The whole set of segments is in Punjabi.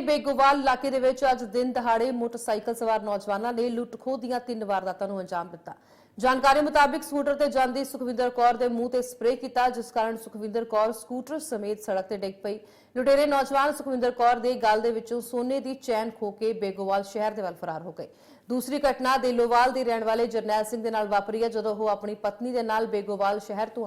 ਬੇਗੋਵਾਲ ਇਲਾਕੇ ਦੇ ਵਿੱਚ ਅੱਜ ਦਿਨ ਦਹਾੜੇ ਮੋਟਰਸਾਈਕਲ ਸਵਾਰ ਨੌਜਵਾਨਾਂ ਨੇ ਲੁੱਟ ਖੋਹ ਦੀਆਂ ਤਿੰਨ ਵਾਰਦਾਤਾਂ ਨੂੰ ਅੰਜਾਮ ਦਿੱਤਾ। ਜਾਣਕਾਰੀ ਮੁਤਾਬਿਕ ਸਕੂਟਰ ਤੇ ਜਾਂਦੀ ਸੁਖਵਿੰਦਰ ਕੌਰ ਦੇ ਮੂੰਹ ਤੇ ਸਪਰੇਅ ਕੀਤਾ, ਜਿਸ ਕਾਰਨ ਸੁਖਵਿੰਦਰ ਕੌਰ ਸਕੂਟਰ ਸਮੇਤ ਸੜਕ ਤੇ ਡਿੱਗ ਪਈ। ਲੁਟੇਰੇ ਨੌਜਵਾਨ ਸੁਖਵਿੰਦਰ ਕੌਰ ਦੇ ਗਲ ਦੇ ਵਿੱਚੋਂ ਸੋਨੇ ਦੀ ਚੈਨ ਖੋ ਕੇ ਬੇਗੋਵਾਲ ਸ਼ਹਿਰ ਦੇ ਵੱਲ ਫਰਾਰ ਹੋ ਗਏ। ਦੂਸਰੀ ਘਟਨਾ ਦੇਲੋਵਾਲ ਦੇ ਰਹਿਣ ਵਾਲੇ ਜਰਨੈਲ ਸਿੰਘ ਦੇ ਨਾਲ ਵਾਪਰੀ ਹੈ, ਜਦੋਂ ਉਹ ਆਪਣੀ ਪਤਨੀ ਦੇ ਨਾਲ ਬੇਗੋਵਾਲ ਸ਼ਹਿਰ ਤੋਂ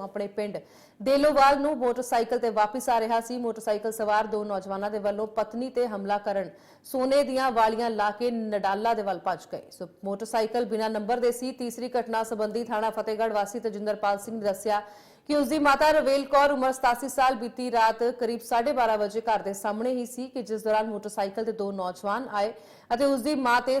ਆਪਣੇ ਪਿੰਡ ਦੇਲੋਵਾਲ ਨੂੰ ਮੋਟਰਸਾਈਕਲ ਤੇ ਵਾਪਸ ਆ ਰਿਹਾ ਸੀ। ਮੋਟਰਸਾਈਕਲ ਸਵਾਰ ਦੋ ਨੌਜਵਾਨਾਂ ਦੇ ਵੱਲੋਂ ਪਤਨੀ ਤੇ ਹਮਲਾ ਕਰਨ ਸੋਨੇ ਦੀਆਂ ਵਾਲੀਆਂ ਲਾ ਕੇ ਨਡਾਲਾ ਦੇ ਵੱਲ ਭੱਜ ਗਏ। ਸੋ ਮੋਟਰਸਾਈਕਲ ਬਿਨਾਂ ਨੰਬਰ ਦੇ ਸੀ। ਤੀਸਰੀ ਘਟਨਾ ਸੰਬੰਧੀ ਥਾਣਾ ਫਤਿਹਗੜ੍ਹ ਵਾਸੀ ਤਜਿੰਦਰਪਾਲ ਸਿੰਘ ਨੇ ਦੱਸਿਆ ਕਿ ਉਸ ਦੀ ਮਾਤਾ ਰਵੇਲ ਕੌਰ ਉਮਰ 87 ਸਾਲ ਬੀਤੀ ਰਾਤ ਕਰੀਬ 12:30 ਵਜੇ ਘਰ ਦੇ ਸਾਹਮਣੇ ਹੀ ਸੀ ਕਿ ਜਿਸ ਦੌਰਾਨ ਮੋਟਰਸਾਈਕਲ ਤੇ ਦੋ ਨੌਜਵਾਨ ਆਏ ਅਤੇ ਉਸ ਦੀ ਮਾਂ ਤੇ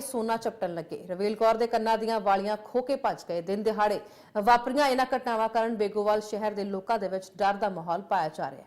ਸੋਨਾ ਚਪਟਣ ਲੱਗੇ। ਰਵੇਲ ਕੌਰ ਦੇ ਕੰਨਾਂ ਦੀਆਂ ਵਾਲੀਆਂ ਖੋ ਕੇ ਭੱਜ ਗਏ। ਦਿਨ ਦਿਹਾੜੇ ਵਾਪਰੀਆਂ ਇਹਨਾਂ ਘਟਨਾਵਾਂ ਕਾਰਨ ਬੇਗੋਵਾਲ ਸ਼ਹਿਰ ਦੇ ਲੋਕਾਂ ਦੇ ਵਿੱਚ ਡਰ ਦਾ ਮਾਹੌਲ ਪਾਇਆ ਜਾ ਰਿਹਾ ਹੈ।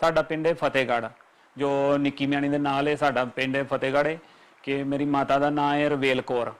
ਸਾਡਾ ਪਿੰਡ ਹੈ ਫਤਿਹਗੜ੍ਹ। ਜੋ ਨਿੱਕੀ ਮਿਆਣੀ ਦੇ ਨਾਲ ਹੈ, ਸਾਡਾ ਪਿੰਡ ਹੈ ਫਤਿਹਗੜ੍ਹ। ਹੈ ਕਿ ਮੇਰੀ ਮਾਤਾ ਦਾ ਨਾਂ ਹੈ ਰਵੇਲ ਕੌਰ।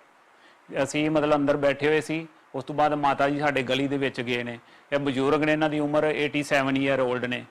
ਅਸੀਂ ਮਤਲਬ ਅੰਦਰ ਬੈਠੇ ਹੋਏ ਸੀ, ਉਸ ਤੋਂ ਬਾਅਦ ਮਾਤਾ ਜੀ ਸਾਡੇ ਗਲੀ ਦੇ ਵਿੱਚ ਗਏ ਨੇ। ਇਹ ਬਜ਼ੁਰਗ ਨੇ ਇਹਨਾਂ ਦੀ ਉਮਰ 87 ਈਅਰ 올ਡ ਨੇ।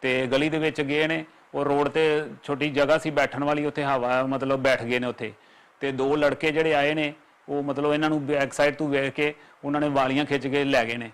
ਤੇ ਗਲੀ ਦੇ ਵਿੱਚ ਗਏ ਨੇ, ਉਹ ਰੋਡ ਤੇ ਛੋਟੀ ਜਗ੍ਹਾ ਸੀ ਬੈਠਣ ਵਾਲੀ, ਉੱਥੇ ਹਵਾ ਮਤਲਬ ਬੈਠ ਗਏ ਨੇ ਉੱਥੇ। ਤੇ ਦੋ ਲੜਕੇ ਜਿਹੜੇ ਆਏ ਨੇ, ਉਹ ਮਤਲਬ ਇਹਨਾਂ ਨੂੰ ਬੈਕ ਸਾਈਡ ਤੋਂ ਵੇਖ ਕੇ ਉਹਨਾਂ ਨੇ ਵਾਲੀਆਂ ਖਿੱਚ ਕੇ ਲੈ ਗਏ ਨੇ।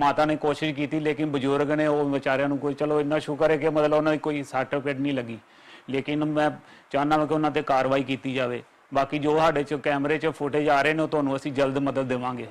ਮਾਤਾ ਨੇ ਕੋਸ਼ਿਸ਼ ਕੀਤੀ, ਲੇਕਿਨ ਬਜ਼ੁਰਗ ਨੇ ਉਹ ਵਿਚਾਰਿਆਂ ਨੂੰ ਕੋਈ, ਚਲੋ ਇੰਨਾ ਸ਼ੁਕਰ ਹੈ ਕਿ ਮਤਲਬ ਉਹਨਾਂ ਦੀ ਕੋਈ ਸਰਟੀਫਿਕੇਟ ਨਹੀਂ ਲੱਗੀ। ਲੇਕਿਨ ਮੈਂ ਚਾਹੁੰਦਾ ਹਾਂ ਕਿ ਉਹਨਾਂ ਤੇ ਕਾਰਵਾਈ ਕੀਤੀ ਜਾਵੇ। ਬਾਕੀ ਜੋ ਸਾਡੇ ਚ ਕੈਮਰੇ 'ਚ ਫੁਟੇਜ ਆ ਰਹੇ ਨੇ ਉਹ ਤੁਹਾਨੂੰ ਅਸੀਂ ਜਲਦ ਮਦਦ ਦੇਵਾਂਗੇ।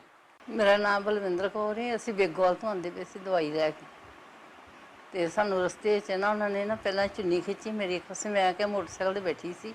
ਮੇਰਾ ਨਾਮ ਬਲਵਿੰਦਰ ਕੌਰ ਹੈ। ਅਸੀਂ ਬੇਗੋਵਾਲ ਤੋਂ ਆਉਂਦੇ ਪਏ ਸੀ ਦਵਾਈ ਲੈ ਕੇ। ਤੇ ਸਾਨੂੰ ਰਸਤੇ 'ਚ ਨਾ ਉਹਨਾਂ ਨੇ ਨਾ ਪਹਿਲਾਂ ਚੁੰਨੀ ਖਿੱਚੀ ਮੇਰੀ ਇੱਕ ਪਾਸੇ। ਮੈਂ ਕਿਹਾ ਮੋਟਰਸਾਈਕਲ ਤੇ ਬੈਠੀ ਸੀ।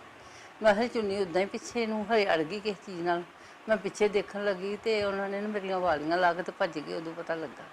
ਮੈਂ ਕਿਹਾ ਚੁੰਨੀ ਉਦਾਂ ਹੀ ਪਿੱਛੇ ਨੂੰ ਹਰੇ ਅੜ ਗਈ ਕਿਸੇ ਚੀਜ਼ ਨਾਲ। ਮੈਂ ਪਿੱਛੇ ਦੇਖਣ ਲੱਗੀ ਤੇ ਉਹਨਾਂ ਨੇ ਨਾ ਮੇਰੀਆਂ ਵਾਲੀਆਂ ਲਾ ਕੇ ਤੇ ਭੱਜ ਗਏ ਉਦੋਂ ਪਤਾ ਲੱਗਾ।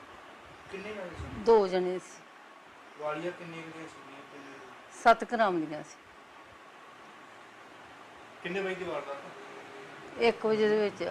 ਕਿੰਨੇ ਵਜੇ ਸੀ? ਦੋ ਜਣੇ ਸੀ। ਵਾਲੀਆਂ ਕਿੰਨੇ ਕੁ ਕਿੰਨੇ 7 ਗ੍ਰਾਮ ਦੀਆਂ ਸੀ। ਕਿੰਨੇ ਵਜੇ ਦੀ ਵਾਰਦਾਤ 1 ਵਜੇ ਦੇ ਵਿੱਚ।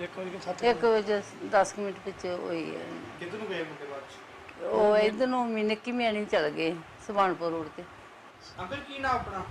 ਇੱਕ ਵਜੇ ਸੱਤ 1 ਵਜੇ 10 ਮਿੰਟ ਵਿੱਚ ਹੋਈ ਹੈ। ਕਿੱਧਰ ਨੂੰ ਗਏ ਮੁੰਡੇ ਬਾਅਦ ਚ? ਉਹ ਇਧਰ ਨੂੰ ਮਿਨਕੀ ਮਿਆਣੀ ਚਲ ਗਏ ਸੁਭਾਨਪੁਰ ਰੋਡ ਤੇ। ਅੰਕਲ ਕੀ ਨਾਮ ਆਪਣਾ?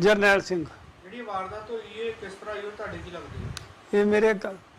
ਜਰਨੈਲ ਸਿੰਘ। ਜਿਹੜੀ ਵਾਰਦਾਤ ਹੋਈ ਹੈ ਕਿਸ ਤਰ੍ਹਾਂ ਹੋਈ ਤੁਹਾਡੇ ਕੀ ਲੱਗਦੀ ਹੈ? ਇਹ ਮੇਰੇ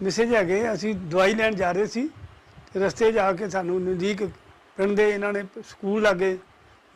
ਮੈਸੇਜ ਹੈਗੇ ਅਸੀਂ ਦਵਾਈ ਲੈਣ ਜਾ ਰਹੇ ਸੀ ਤੇ ਰਸਤੇ 'ਚ ਆ ਕੇ ਸਾਨੂੰ ਨਜ਼ਦੀਕ ਪਿੰਡ ਦੇ ਇਹਨਾਂ ਨੇ ਸਕੂਲ ਲਾਗੇ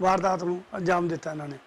ਵਾਰਦਾਤ ਨੂੰ ਅੰਜਾਮ ਦਿੱਤਾ ਇਹਨਾਂ ਨੇ।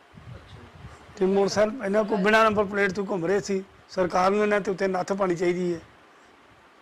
ਤੇ ਮੋਟਰਸਾਈਕਲ ਇਹਨਾਂ ਕੋ ਬਿਨਾਂ ਨੰਬਰ ਪਲੇਟ ਤੋਂ ਘੁੰਮ ਰਹੇ ਸੀ। ਸਰਕਾਰ ਨੂੰ ਇਹਨਾਂ ਤੇ ਉੱਤੇ ਨੱਥ ਪਾਣੀ ਚਾਹੀਦੀ ਹੈ।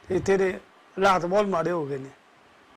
ਇੱਥੇ ਦੇ ਹਾਲਾਤ ਬਹੁਤ ਮਾੜੇ ਹੋ ਗਏ ਨੇ।